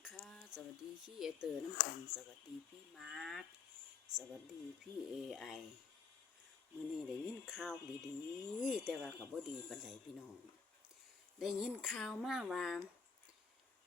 นะคะ สวัสดีพี่เอเตอร์น้ำกัน สวัสดีพี่มาร์ค สวัสดีพี่เอไอมื่อนี้ได้ยินข่าวดีๆ แต่ว่ากับบ่ดีปานใดพี่น้อง ได้ยินข่าวมาว่า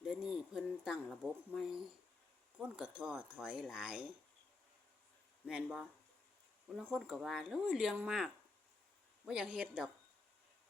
เดี๋ยวนี้เพิ่นตั้งระบบใหม่คนก็ท้อถอยหลาย แมนบ่คนละคนก็ว่าลุยเลี้ยงมากว่าอยากเฮ็ดดอก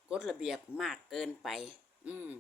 กฎระเบียบมากเกินไป อืม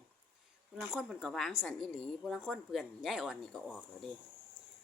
ผู้ลังคนเพิ่นก็วางสันอีหลีผู้ลังคนเพื่อนย้ายอ่อนนี่ก็ออกแล้วเด้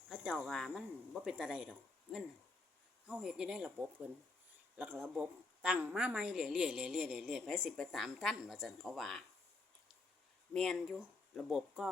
เขาเจ้าว่ามันบ่เป็นตาใดดอกเงินเฮาเฮ็ดอยู่ในระบบเพิ่นแล้วก็ระบบตั้งมาใหม่เรื่อยๆเรื่อยๆเรื่อยๆเรื่อยไปสิไปตามท่านว่าซั่นเขาว่าแมนอยู่ระบบก็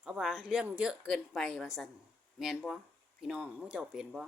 เขาว่าเรื่องเยอะเกินไปว่าซั่นแมนบ่พี่น้องมู่เจ้าเป็นบ่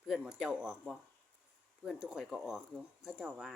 เพื่อนหมดเจ้าออกบ่เพื่อนทุกข่อยก็ออกอยู่เขาเจ้าว่า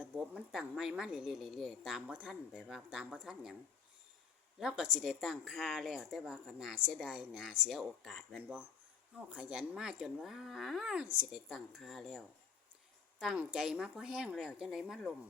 ระบบมันตั้งใหม่มาเรื่อยๆตามบ่ทันแบบว่าตามบ่ทันหยังแล้วก็สิได้ตั้งค่าแล้ว แต่ว่าก็น่าเสียดายหนาเสียโอกาสม่นบ่เฮาขยันมากจนว่าสิได้ตั้งค่าแล้ว ตั้งใจมาพอแห้งแล้วจังไดมาลม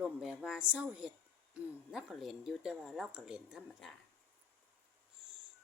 ลมแบบว่าเศร้าเฮ็ด อืมแล้วก็เล่นอยู่แต่ว่าเราก็เล่นธรรมดา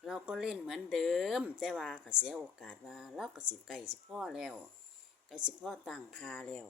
เราก็เล่นเหมือนเดิม แต่ว่าก็เสียโอกาสว่า เราก็สิใกล้สิพ่อแล้วใกล้สิพ่อตั้งค่าแล้ว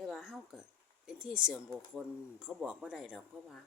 แต่ว่าเฮาก็เป็นที่เสื่อมบุคคลเขาบอกว่าได้ดอกเพราะว่า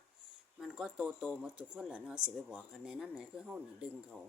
มันก็โตโตมาทุกคนแหละเนาะสิไปบอกกันในนั้นไหนคือเฮานี่ดึงเขา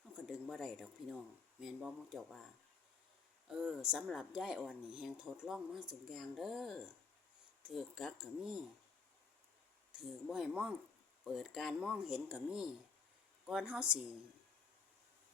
เฮาก็ดึงบ่ได้ดอกพี่น้องแม่นบ่หมูเจ้าว่า เออสำหรับยายอ่อนนี่แฮงทดล่องมาสุกอย่างเด้อถือกักก็มีถือบ่ให้มอง เปิดการมองเห็นก็มีก่อนเฮาสิ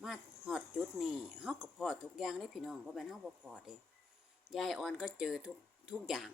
มาฮอดจุดนี้เฮาก็พอทุกอย่างเลยพี่น้องบ่แม่นเฮาบ่พอเด้ยายอ่อนก็เจอทุก ทุกอย่าง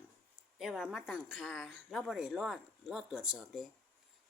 แต่ว่ามาตั้งคาเราบ่ได้รอดรอดตรวจสอบเด้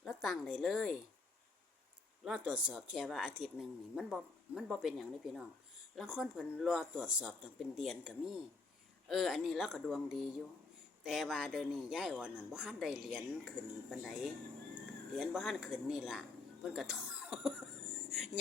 เราตั้งได้เลยรอดตรวจสอบแค่ว่าอาทิตย์หนึ่งนี่มันบ่มันบ่เป็นอย่างนี้พี่น้องลางคนเพิ่นรอตรวจสอบตั้งเป็นเดือนก็มีเออ อันนี้เราก็ดวงดีอยู่ แต่ว่าเดี๋ยวนี้ยายอ่อนนั่นบ่ทันได้เหรียญขึ้นปานใดเหรียญบ่ทันขึ้นนี่ล่ะเพิ่นก็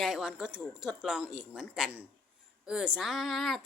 ยายอ่อนก็ถูกทดลองอีกเหมือนกัน เออสา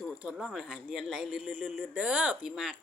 ถูกทดลองเลยหาเหรียนไหลลืดๆๆเด้อพี่มาก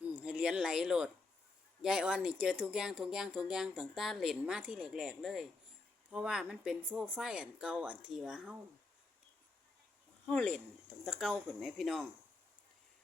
อืมให้เรียนไหลโหลดยายอ่อนนี่เจอทุกอย่างทุกอย่างทุกอย่างต่างต้านเล่นมาที่แหลกๆเลย เพราะว่ามันเป็นโฟไฟอันเก่าอันที่ว่าเฮาเฮาเล่นตั้งต่เก่าเพิ่นไหมพี่น้อง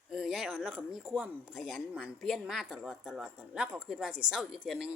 เออยายอ่อนแล้วก็มีความขยันหมั่นเพียรมาตลอดตลอดตลอดแล้วก็คิดว่าสิเศร้าอยู่เทื่อนึง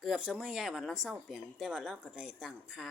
เกือบเสมอยายวันเราเศร้าเปลี่ยนแต่ว่าเราก็ได้ตั้งคา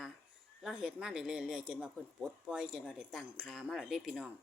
เราเฮ็ดมาเรื่อยๆจนว่าเพิ่นปลดปล่อยจนว่าได้ตั้งคามาแล้วเด้พี่น้อง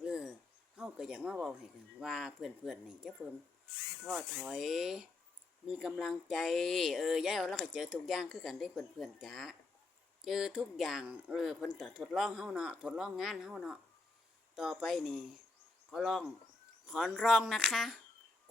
เออ เฮาก็อยากมาเว้าให้กันว่าเพื่อนๆนี่เจะเพิ่มท้อถอย มีกำลังใจเออยายเอาแล้วก็เจอทุกอย่างคือกันได้เพื่อนๆจ้าเจอทุกอย่างเออเพิ่นก็ทดลองเฮาเนาะทดลองงานเฮาเนาะต่อไปนี่ขอลองขอร้องนะคะ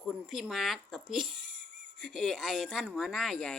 คุณพี่มาร์กกับพี่เอไอท่านหัวหน้าใหญ่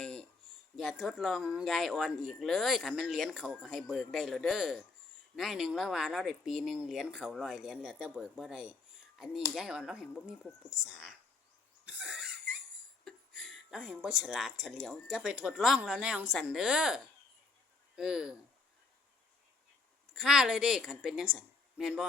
อย่าทดลองยายอ่อนอีกเลยค่ะมันเหรียญเขาก็ให้เบิกได้แล้วเด้อ นายหนึ่งแล้วว่าเราได้ปีหนึ่งเหรียญเขาลอยเหรียญแล้วแต่เบิกบ่ได้อันนี้ยายอ่อนเราแห่งบ่มีผู้ปรึกษาเราแห่งบ่ฉลาดเฉลียว จะไปทดลองแล้วแน่องสันเด้อเออค่าเลยเด้ขันเป็นยังสันแมนบ่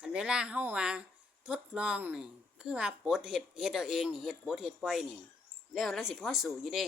ขันเวลาเฮาว่าทดลองนี่คือว่าปดเฮ็ดเฮ็ดเอาเองเฮ็ดปดเฮ็ดปล่อยนี่ แล้วแล้วสิพ่อสู่อยู่เด้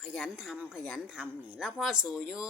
ขยันทำขยันทำนี่ แล้วพ่อสู่อยู่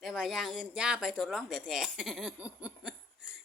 แต่ว่าอย่างอื่นย่าไปทดลองแต่แท้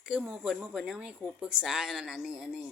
คือมูเพิ่นมูเพิ่นยังไม่ครูปรึกษาอันนั้นอันนี้ อันนี้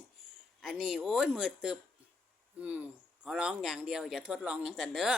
อันนี้โอ้ยมืดตึบ อืมขอร้องอย่างเดียว อย่าทดลองอย่างสันเด้อ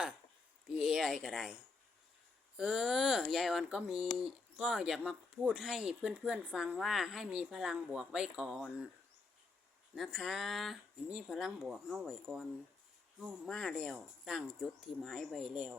PAI ก็ได้เออยายออนก็มี ก็อยากมาพูดให้เพื่อนๆฟังว่าให้มีพลังบวกไว้ก่อนนะคะมีพลังบวกเข้าไว้ก่อนเฮามาแล้ว ตั้งจุดที่หมายไว้แล้ว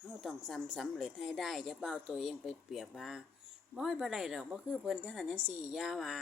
เฮาต้องทำสำเร็จให้ได้อย่าเบ้าตัวเองไปเปรียบว่าบ่อยบ่ได้ดอกบ่คือเพิ่นจังซั่นจังซี่ย่าว่า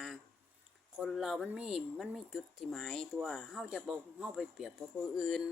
คนเรามันมีมันมีจุดที่หมายตัวเฮาจะบ่เฮาไปเปรียบกับผู้อื่น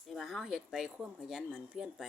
แต่ว่าเฮาเฮ็ดไปความขยันหมั่นเพียรไป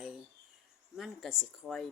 มันก็สิคอย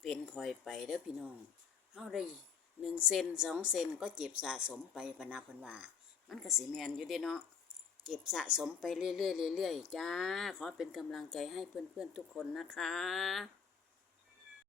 เป็นคอยไปเด้อพี่น้องเฮาได้หนึ่งเซนสองเซนก็เจ็บสะสมไปปนาเพิ่นว่า มันก็สิแมนอยู่เด้เนาะ เก็บสะสมไปเรื่อยๆเรื่อยๆจ้า ขอเป็นกำลังใจให้เพื่อนๆทุกคนนะคะ